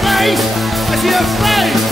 face, I see a face,